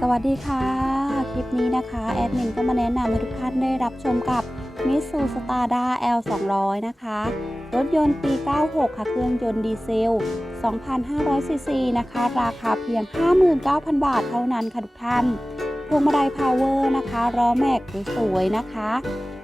สวัสดีค่ะ คลิปนี้นะคะ แอดมินก็มาแนะนำให้ทุกท่านได้รับชมกับ m i t s u s t a d a L 200นะคะ รถยนต์ปี 96 ค่ะ เครื่องยนต์ดีเซล 2,500 ซีซีนะคะ ราคาเพียง 59,000 บาทเท่านั้นค่ะทุกท่าน พวงมาลัยพาวเวอร์นะคะล้อแม็กสวยๆนะคะ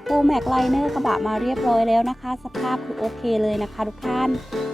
โปรแม็กไลเนอร์กระบะมาเรียบร้อยแล้วนะคะ สภาพคือโอเคเลยนะคะทุกท่าน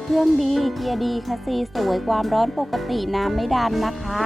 เครื่องดี เกียร์ดีคัสซีสวยความร้อนปกติน้ำไม่ดันนะคะ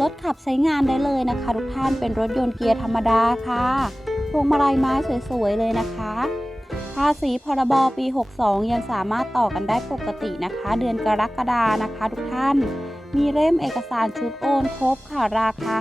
รถขับใช้งานได้เลยนะคะ ทุกท่านเป็นรถยนต์เกียร์ธรรมดาค่ะพวงมาลัยไม้สวยๆเลยนะคะภาษีพรบปี 62 ยังสามารถต่อกันได้ปกตินะคะ เดือนกรกฎานะคะ ทุกท่าน มีเล่มเอกสารชุดโอนครบค่ะราคา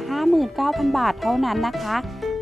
59,000 บาทเท่านั้นนะคะ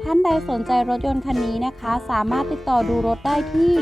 ท่านใดสนใจรถยนต์คันนี้นะคะ สามารถติดต่อดูรถได้ที่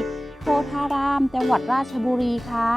โพธาราม จังหวัดราชบุรีค่ะ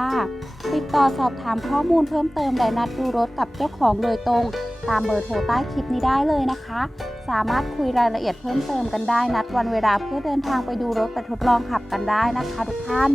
ติดต่อสอบถามข้อมูลเพิ่มเติมและนัดดูรถกับเจ้าของโดยตรง ตามเบอร์โทรใต้คลิปนี้ได้เลยนะคะ สามารถคุยรายละเอียดเพิ่มเติมกันได้นัดวันเวลาเพื่อเดินทางไปดูรถไปทดลองขับกันได้นะคะทุกท่าน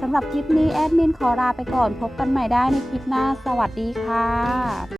สำหรับคลิปนี้แอดมินขอลาไปก่อนพบกันใหม่ได้ในคลิปหน้า สวัสดีค่ะ